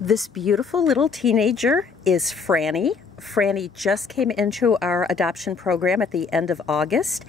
This beautiful little teenager is Franny. Franny just came into our adoption program at the end of August.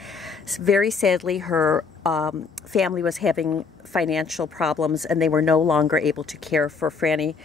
Very sadly, her um, family was having financial problems and they were no longer able to care for Franny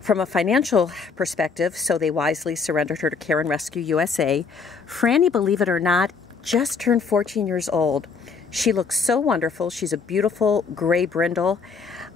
from a financial perspective, so they wisely surrendered her to Cairn Rescue USA. Franny, believe it or not, just turned 14 years old. She looks so wonderful. She's a beautiful gray brindle.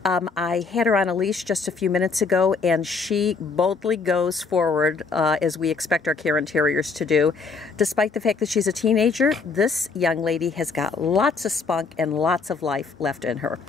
Um, I had her on a leash just a few minutes ago, and she boldly goes forward uh, as we expect our Cairn Terriers to do. Despite the fact that she's a teenager, this young lady has got lots of spunk and lots of life left in her.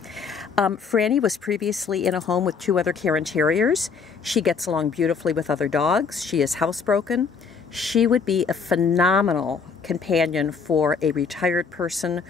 Um, Franny was previously in a home with two other Cairn Terriers. She gets along beautifully with other dogs. She is housebroken. She would be a phenomenal companion for a retired person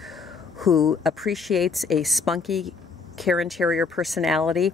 who appreciates a spunky Cairn Terrier personality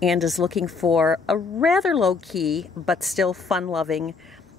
and is looking for a rather low key but still fun loving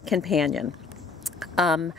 companion. Um,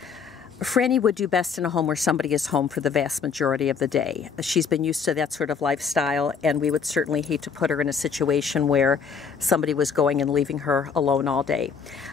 Franny would do best in a home where somebody is home for the vast majority of the day. She's been used to that sort of lifestyle, and we would certainly hate to put her in a situation where somebody was going and leaving her alone all day.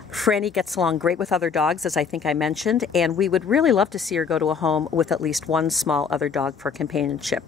Franny gets along great with other dogs, as I think I mentioned, and we would really love to see her go to a home with at least one small other dog for companionship.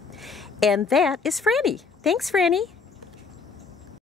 And that is Franny. Thanks, Franny.